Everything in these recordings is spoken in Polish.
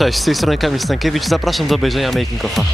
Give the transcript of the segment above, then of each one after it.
Cześć, z tej strony Kamil Stankiewicz. Zapraszam do obejrzenia Making of'a.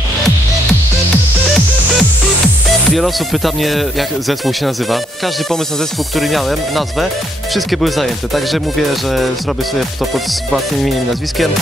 Wiele osób pyta mnie, jak zespół się nazywa. Każdy pomysł na zespół, który miałem, nazwę, wszystkie były zajęte. Także mówię, że zrobię sobie to pod własnym imieniem i nazwiskiem.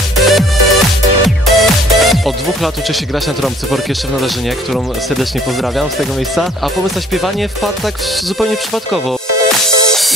Od dwóch lat uczę się grać na trąbce w orkiestrze w Nadarzynie, którą serdecznie pozdrawiam z tego miejsca. A pomysł na śpiewanie wpadł tak zupełnie przypadkowo.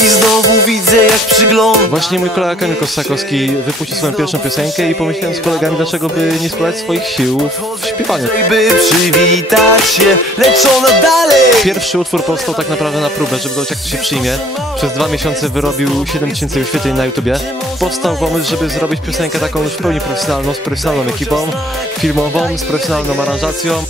I znowu widzę jak przygląd Właśnie mój kolega Kamil Kostakowski wypuścił swoją pierwszą piosenkę i pomyślałem z kolegami, dlaczego by nie spróbować swoich sił w śpiewaniu. by przywitać się, lecz ona dalej Pierwszy utwór powstał tak naprawdę na próbę, żeby zobaczyć jak to się przyjmie. Przez dwa miesiące wyrobił 7000 wyświetleń na YouTubie. Powstał pomysł, żeby zrobić piosenkę taką już w pełni profesjonalną, z profesjonalną ekipą filmową, z profesjonalną aranżacją,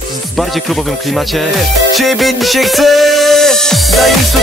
w bardziej klubowym klimacie. Ciebie dzisiaj chcę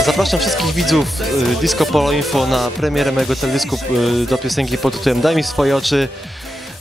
Zapraszam wszystkich widzów y, Disco Polo Info na premierę mojego teledysku y, do piosenki pod tytułem Daj mi swoje oczy.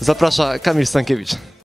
Zaprasza Kamil Stankiewicz.